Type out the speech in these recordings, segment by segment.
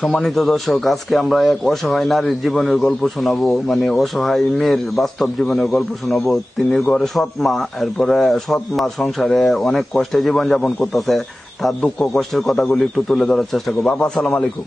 সম্মানিত দর্শক আজকে আমরা এক অসহায় নারীর জীবনের গল্প শোনাবো মানে অসহায় মেয়ের বাস্তব জীবনের গল্প শোনাবো। তিনি ঘরে সৎ মা এরপরে সৎ মার সংসারে অনেক কষ্টে জীবন যাপন করতেছে। তার দুঃখ কষ্টের কথাগুলি একটু তুলে ধরার চেষ্টা করব। বাবা সালাম আলাইকুম।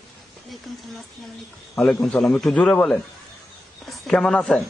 ওয়ালাইকুম সালাম। একটু জুড়ে বলেন। কেমন আছেন?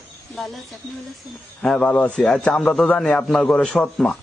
হ্যাঁ ভালো আছি। আচ্ছা আমরা তো জানি আপনার ঘরে সৎ মা।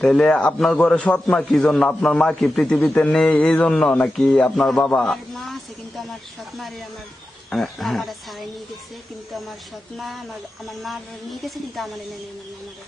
তাহলে আপনার ঘরে সৎ মা কি জন্য? আপনার মা কি পৃথিবীতে নেই এই জন্য নাকি আপনার বাবা? মা আছে কিন্তু আমার সৎ মারে আমার হ্যাঁ, হ্যাঁ। ছাড়াই নিয়ে গেছে কিন্তু আমার সৎ মা আমার আমার মা নিয়ে গেছে কিন্তু আমার এনে নেই আমার মামারা।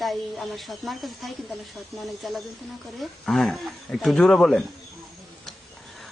তাই আমার সৎ মার কাছে থাই কিন্তু আমার সৎ মা অনেক জ্বালা যন্ত্রণা করে। হ্যাঁ একটু জোরে বলেন।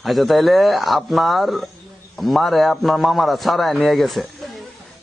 আচ্ছা তাইলে আপনার মারে আপনার মামারা ছাড়ায় নিয়ে গেছে।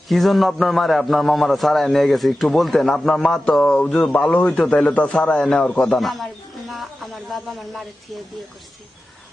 কি জন্য আপনার মারে আপনার মামারা ছাড়ায় নিয়ে গেছে? একটু বলতেন আপনার মা তো যদি ভালো হইতো তাইলে তো ছাড়ায় নেওয়ার কথা না। আমার মা আমার বাবা আমার মারে থেকে বিয়ে করছে।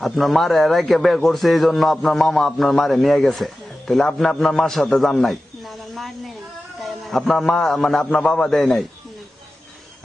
আপনার মারে রেখে বের করছে এই জন্য আপনার মামা আপনার মারে নিয়ে গেছে। তাহলে আপনি আপনার মার সাথে যান নাই? না আমার মার নেই তাই আমার আপনার মা মানে আপনার বাবা দেয় নাই?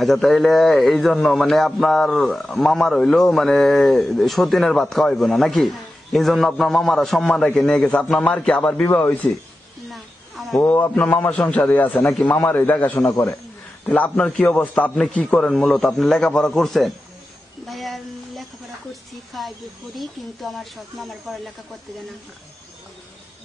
আচ্ছা তাইলে এই জন্য মানে আপনার মামার হইল মানে সতীনের ভাত খাওয়াইব না নাকি? এই জন্য আপনার মামারা সম্মান রেখে নিয়ে গেছে। আপনার মার কি আবার বিবাহ হয়েছে না। ও আপনার মামার সংসারে আছে নাকি? মামার এই দেখাশোনা করে। তাহলে আপনার কি অবস্থা? আপনি কি করেন মূলত? আপনি লেখাপড়া করছেন? ভাইয়া লেখাপড়া করছি কিন্তু আমার আমার পড়ালেখা করতে দেয় না।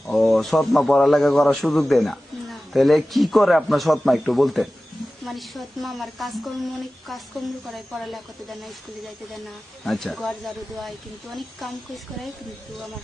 ও সৎমা পড়ালেখা করার সুযোগ দেয় না? তাহলে কি করে আপনার সৎমা একটু বলতেন? মানে আমার কাজকর্ম অনেক কাজকর্ম করায় পড়ালেখা করতে দেয় না স্কুলে যাইতে দেয় না। আচ্ছা। ঘর ঝাড়ু দেওয়ায় কিন্তু অনেক কাম কাজ করায় কিন্তু আমার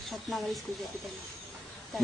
স্কুলে যেতে দেয় না। তাই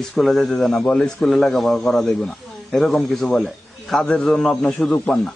স্কুলে যেতে দেয় না বলে স্কুলে লেখাপড়া করা যাইব না। এরকম কিছু বলে। কাজের জন্য আপনার সুযোগ পান না।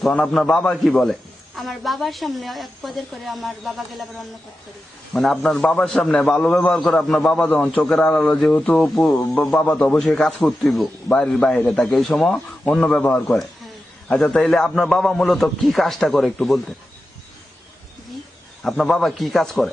তখন আপনার বাবা কি বলে? আমার বাবার সামনে এক পদের করে আমার বাবা গেলে আবার অন্য পদ করে। মানে আপনার বাবার সামনে ভালো ব্যবহার করে আপনার বাবা যখন চোখের আড়ালো যেহেতু বাবা তো অবশ্যই কাজ করতেইব বাড়ির বাইরে তাকে এই সময় অন্য ব্যবহার করে। হ্যাঁ। আচ্ছা তাইলে আপনার বাবা মূলত কি কাজটা করে একটু বলতেন? জি। আপনার বাবা কি কাজ করে?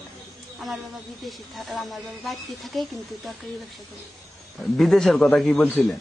আমার বাবা বিদেশে আমার বাবা বাড়িতে থাকে কিন্তু তরকারি ব্যবসা করে। বিদেশের কথা কি বলছিলেন?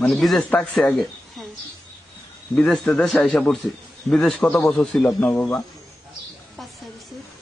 মানে বিদেশ থাকছে আগে? হ্যাঁ। বিদেশ তো দেশে আইসা পড়ছে। বিদেশ কত বছর ছিল আপনার বাবা?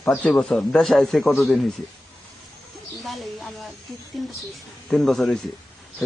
পাঁচ ছয় বছর। দেশে আইসে কতদিন হয়েছে তিন- বছর হয়েছে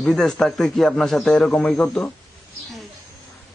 বিদেশ থাকতে কি আপনার সাথে এরকমই করতো? হ্যাঁ।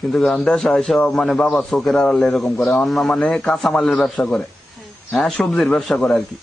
কিন্তু দেশ আইসা মানে বাবা চোখের আড়ালে এরকম করে। অন্য মানে কাঁচামালের ব্যবসা করে। হ্যাঁ। হ্যাঁ সবজির ব্যবসা করে আর কি।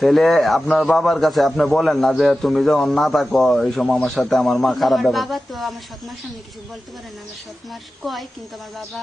তাহলে আপনার বাবার কাছে আপনি বলেন না যে তুমি যখন না থাকো এই সময় আমার সাথে আমার মা খারাপ ব্যবহার বাবা তো আমার সৎমার সামনে কিছু বলতে পারে না। আমার সৎমার কয় কিন্তু আমার বাবা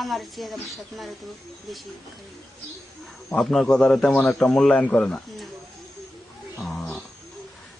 আমার চেয়ে আমার সৎমার তো বেশি আপনার কথাটা তেমন একটা মূল্যায়ন করে না।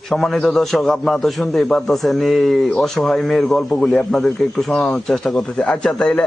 সম্মানিত দর্শক আপনারা তো শুনতেই পারতেছেন এই অসহায় মেয়ের গল্পগুলি। আপনাদেরকে একটু শোনানোর চেষ্টা করতেছি। আচ্ছা তাইলে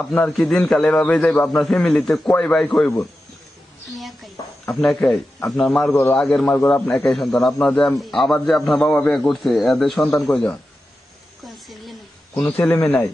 আপনার কি দিনকাল এভাবে যাইবে? আপনার ফ্যামিলিতে কয় বাই কয় বোন? আপনি একাই? আপনার মার ঘর আগের মার ঘর একাই সন্তান। আপনার যে আবার যে আপনার বাবা বিয়ে করছে এদের সন্তান কয় যান কোন ছেলে কোনো ছেলে মেয়ে নাই?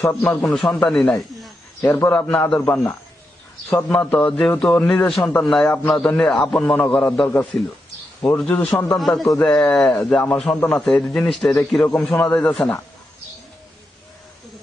সৎমার কোনো সন্তানই নাই? এরপর আপনি আদর পান না? সৎমা তো যেহেতু ওর নিজের সন্তান নাই আপনার তো আপন মনে করার দরকার ছিল। ওর যদি সন্তান থাকতো যে যে আমার সন্তান আছে এই জিনিসটা এটা কীরকম শোনা যাইতেছে না?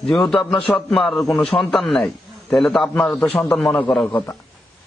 যেহেতু আপনার সৎমার কোনো সন্তান নাই তাহলে তো আপনার তো সন্তান মনে করার কথা।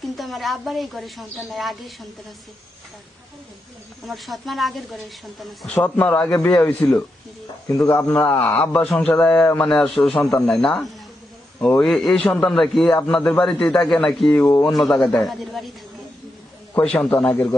কিন্তু আমার আব্বার এই ঘরে সন্তান নাই আগের সন্তান আছে। আমার সৎমার আগের ঘরের সন্তান আছে। সৎমার আগে বিয়ে হয়েছিল? কিন্তু আপনার আব্বার সংসারে মানে সন্তান নাই না? ও এই- সন্তানরা কি আপনাদের বাড়িতেই থাকে নাকি ও অন্য জায়গায় থাকে? থাকে। কয় সন্তান আগের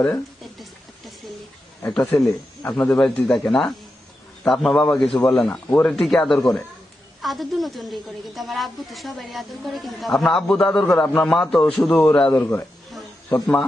ছেলে। একটা ছেলে। আপনাদের বাড়িতেই থাকে না? তা আপনার বাবা কিছু বলে না? ওরে টিকে আদর করে। আদর দু নতুন করে কিন্তু আমার আব্বু তো সবাই আদর করে কিন্তু আপনার আব্বু তো আদর করে আপনার মা তো শুধু ওরে আদর করে। হ্যাঁ, সৎ মা।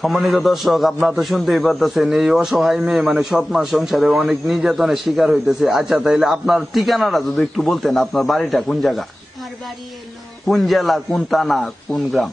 সম্মানিত দর্শক আপনারা তো শুনতেই পারতেছেন এই অসহায় মেয়ে মানে সৎ মার সংসারে অনেক নির্যাতনের শিকার হইতেছে। আচ্ছা তাইলে আপনার ঠিকানাটা যদি একটু বলতেন আপনার বাড়িটা কোন জায়গা? আমার বাড়ি এলো কোন জেলা কোন থানা কোন গ্রাম?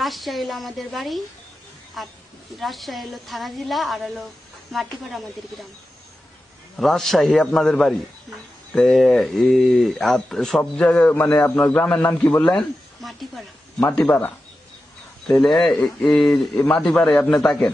রাজশাহী আমাদের বাড়ি আর রাজশাহী এলো থানা জেলা আর হলো মাটিপাড়া আমাদের গ্রাম। রাজশাহী আপনাদের বাড়ি? তে সব জায়গায় মানে আপনার গ্রামের নাম কি বললেন? মাটিপাড়া। তাহলে মাটিপাড়ায় আপনি থাকেন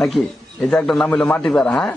নাকি? এই জায়গাটার নাম হলো মাটিপাড়া হ্যাঁ?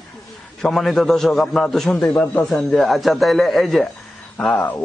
সম্মানিত দর্শক আপনারা তো শুনতেই পারতেছেন যে আচ্ছা তাইলে এই যে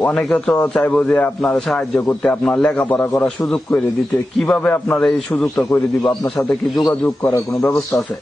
অনেকে তো চাইব যে আপনার সাহায্য করতে আপনার লেখাপড়া করার সুযোগ করে দিতে। কীভাবে আপনার এই সুযোগটা করে দিব? আপনার সাথে কি যোগাযোগ করার কোনো ব্যবস্থা আছে?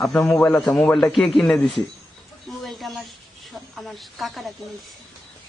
আপনার মোবাইল আছে মোবাইলটা কে কিনে দিছে? মোবাইলটা আমার আমার কাকারা কিনে দিছে।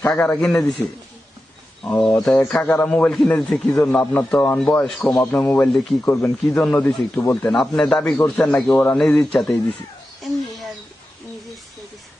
কাকারা কিনে দিছে? ও তাই কাকারা মোবাইল কিনে দিছে কি জন্য? আপনার তো বয়স কম আপনি মোবাইল দিয়ে কি করবেন? কি জন্য দিছে একটু বলতেন? আপনি দাবি করছেন নাকি ওরা নিজ ইচ্ছাতেই দিছে?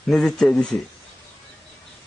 নিজে ইচ্ছাই দিছে?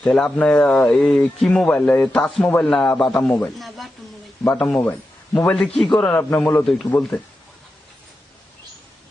তাহলে আপনি আহ, এই কি মোবাইল? টাচ মোবাইল না button mobile? Mobile. Button mobile. Mobile দিয়ে কি করেন আপনি? মূলত একটু বলতেন।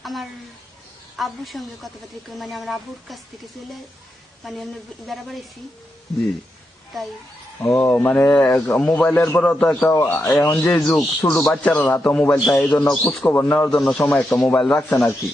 আমার আব্বুর সঙ্গে কথাবার্তা মানে আমার আব্বুর কাছ থেকে চলে মানে আমি বেড়া বেড়াইছি জি। তাই। ও মানে মোবাইলের পরে তো একটা এখন যে যুগ ছোট বাচ্চারা হাতে মোবাইলটা এই জন্য খোঁজখবর নেওয়ার জন্য সময় একটা মোবাইল রাখছেন আর কি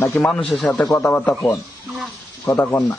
নাকি মানুষের সাথে কথাবার্তা কন? কথা কন না।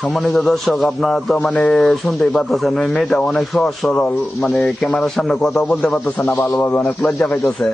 সম্মানিত দর্শক আপনারা তো মানে শুনতেই পাচ্ছেন ওই মেয়েটা অনেক সহজ সরল মানে ক্যামেরার সামনে কথা বলতে পারতেছে না ভালোভাবে অনেক লজ্জা পাইতেছে।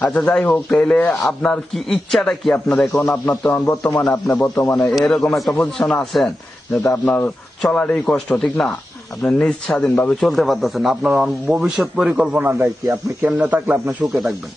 আচ্ছা যাই হোক তাইলে আপনার কি ইচ্ছাটা কি আপনার এখন? আপনার তো বর্তমানে আপনি বর্তমানে এরকম একটা পজিশনে আছেন যাতে আপনার চলারই কষ্ট ঠিক না? আপনি নিজ স্বাধীন ভাবে চলতে পারতেছেন। আপনার ভবিষ্যৎ পরিকল্পনাটা কি? আপনি কেমনে থাকলে আপনি সুখে থাকবেন?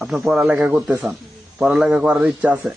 আপনি পড়ালেখা করতে চান পড়ালেখা করার ইচ্ছা আছে?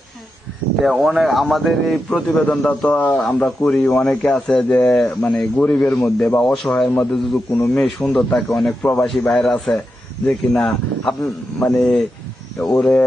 হ্যাঁ। অনেক আমাদের এই প্রতিবেদনটা তো আমরা করি অনেকে আছে যে মানে গরিবের মধ্যে বা অসহায়ের মধ্যে যদি কোনো মেয়ে সুন্দর থাকে অনেক প্রবাসী বাইরে আছে যে কিনা আপনি মানে ওরে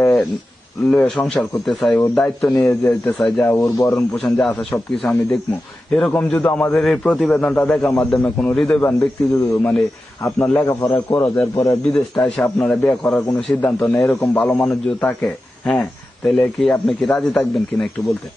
সংসার করতে চাই ওর দায়িত্ব নিয়ে যেতে চাই যা ওর বরণ পোষণ যা আছে সবকিছু আমি দেখব। এরকম যদি আমাদের এই প্রতিবেদনটা দেখার মাধ্যমে কোনো হৃদয়বান ব্যক্তি যদি মানে আপনার লেখাপড়া করো এরপরে বিদেশটা এসে আপনারা বিয়ে করার কোনো সিদ্ধান্ত নেই এরকম ভালো মানুষ যদি থাকে হ্যাঁ তাহলে কি আপনি কি রাজি থাকবেন কিনা একটু বলতে?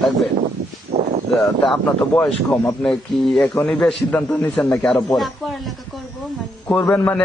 থাকবেন তা আপনার তো বয়স কম। আপনি কি এখনই বেশ সিদ্ধান্ত নিচ্ছেন নাকি আরও পরে? মানে করবেন মানে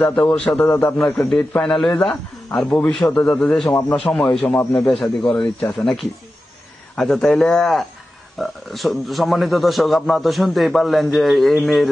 যাতে ওর সাথে যাতে আপনার একটা ডেট ফাইনাল হয়ে যা আর ভবিষ্যতে যাতে যে সময় আপনার সময় ওই সময় আপনি বেসাদি করার ইচ্ছা আছে নাকি? আচ্ছা তাইলে সম্মানিত দর্শক আপনারা তো শুনতেই পারলেন যে এই মেয়ের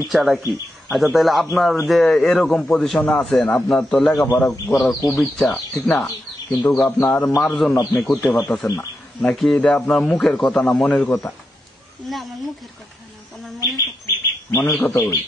ইচ্ছাটা কি। আচ্ছা তাইলে আপনার যে এরকম পজিশনে আছেন আপনার তো লেখাপড়া করার খুব ইচ্ছা ঠিক না? কিন্তু আপনার মার জন্য আপনি করতে পারতেছেন না। নাকি এটা আপনার মুখের কথা না মনের কথা? না আমার মুখের কথা না আমার মনের কথা মনের কথা ওই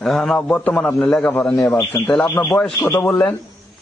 এখন বর্তমান আপনি লেখাপড়া নিয়ে ভাবছেন। তাহলে আপনার বয়স কত বললেন?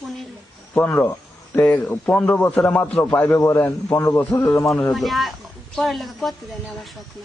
পনেরো। পনেরো। তো পনেরো বছরে মাত্র পাইবে বলেন পনেরো বছরের মানুষ মানে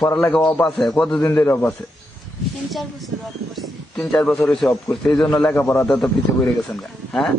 পড়ালেখা অফ আছে? কতদিন ধরে অফ আছে? তিন চার বছর অফ করছে। তিন চার বছর হয়েছে অফ করছে। এই জন্য লেখাপড়াতে তো পিছিয়ে পড়ে গেছেন হ্যাঁ?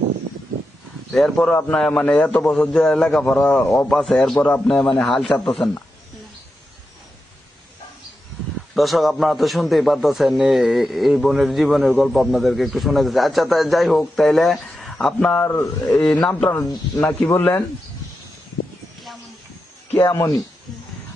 এরপর আপনার মানে এত বছর যে লেখাপড়া অফ আছে এরপর আপনি মানে হাল চাপতেছেন না। দর্শক, আপনারা তো শুনতেই পারতেছেন এই বোনের জীবনের গল্প আপনাদেরকে একটু শোনা যাচ্ছে আচ্ছা তাই যাই হোক, তাইলে আপনার এই নামটা না কি বললেন? কেয়ামনি।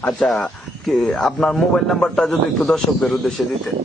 আচ্ছা আপনার মোবাইল নাম্বারটা যদি একটু দর্শকদের উদ্দেশ্যে দিতেন।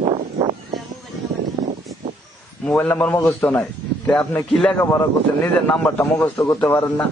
মোবাইল নাম্বার মুখস্থ নাই। তো আপনি কি লেখাপড়া করছেন? নিজের নাম্বারটা মুখস্থ করতে পারেন না?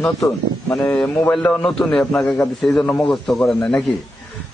নতুন? মানে মোবাইলটাও নতুনই আপনাকে কাছে এই জন্য মুখস্থ করেন না নাকি?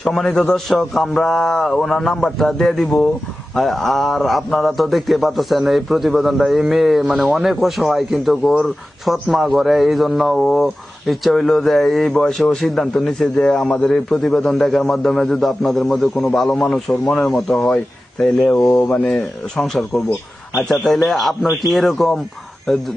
সম্মানিত দর্শক আমরা ওনার নাম্বারটা দিয়ে দিব। আর- আপনারা তো দেখতে পাচ্ছেন এই প্রতিবেদনটা এই মেয়ে মানে অনেক অসহায় কিন্তু ওর সৎ মা করে। এই জন্য ও ইচ্ছা হইল যে এই বয়সে ও সিদ্ধান্ত নিছে যে আমাদের এই প্রতিবেদন দেখার মাধ্যমে যদি আপনাদের মধ্যে কোনো ভালো মানুষ ওর মনের মতো হয় তাইলে ও মানে সংসার করব। আচ্ছা তাইলে আপনার কি এরকম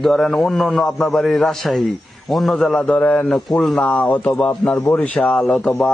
ধরেন অন্য অন্য আপনার বাড়ির রাজশাহী অন্য জেলা ধরেন খুলনা অথবা আপনার বরিশাল অথবা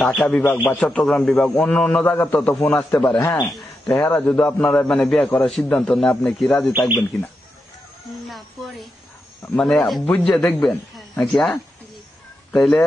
ঢাকা বিভাগ বা চট্টগ্রাম বিভাগ অন্য অন্য জায়গার তো ফোন আসতে পারে হ্যাঁ? তো হেরা যদি আপনারা মানে বিয়ে করার সিদ্ধান্ত নেয় আপনি কি রাজি থাকবেন কিনা? মানে বুঝে দেখবেন নাকি হ্যাঁ? তাইলে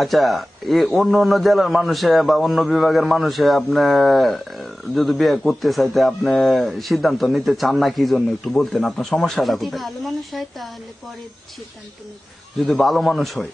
আচ্ছা এই অন্য অন্য জেলার মানুষে বা অন্য বিভাগের মানুষে আপনি যদি বিয়ে করতে চাইতে আপনি সিদ্ধান্ত নিতে চান না কি জন্য? একটু বলতেন আপনার সমস্যাটা কোথায়? ভালো মানুষ হয় তাহলে পরে সিদ্ধান্ত যদি ভালো মানুষ হয়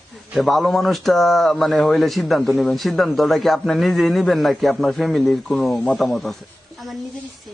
ভালো মানুষটা মানে হইলে সিদ্ধান্ত নেবেন। সিদ্ধান্তটা কি আপনি নিজেই নিবেন নাকি আপনার ফ্যামিলির কোনো মতামত আছে? আমার নিজের ইচ্ছে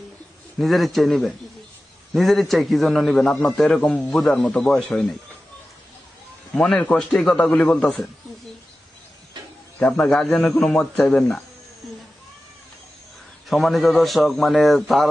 নিজের ইচ্ছায় নিবেন? নিজের ইচ্ছায় কি জন্য নিবেন? আপনার তো এরকম বুঝার মতো বয়স হয় নাই। মনের কষ্টে এই কথাগুলি বলতেছেন? জি আপনার গার্জেনের কোনো মত চাইবেন না। সম্মানিত দর্শক মানে তার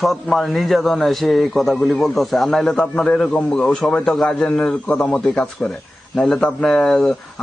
সৎ মার নির্যাতনে সে এই কথাগুলি বলতেছে। আর নাইলে তো আপনার এরকম সবাই তো গার্জেনের কথা মতোই কাজ করে। নাইলে তো আপনি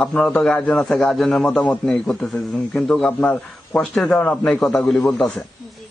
আপনারা তো গার্জেন আছে গার্জেনের মতামত নিয়ে করতেছে। কিন্তু আপনার কষ্টের কারণে আপনি এই কথাগুলি বলতেছেন। জি।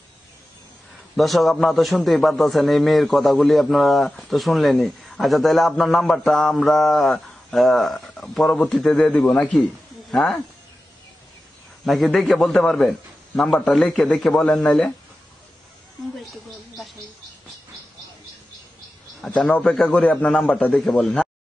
দর্শক আপনারা তো শুনতেই পারতেছেন এই মেয়ের কথাগুলি আপনারা তো শুনলেনই। আচ্ছা তাহলে আপনার নাম্বারটা আমরা পরবর্তীতে দিয়ে দিব নাকি? হ্যাঁ? নাকি দেখে বলতে পারবেন? নাম্বারটা লিখে দেখে বলেন নাইলে। আচ্ছা আমি অপেক্ষা করি আপনার নাম্বারটা দেখে বলেন হ্যাঁ?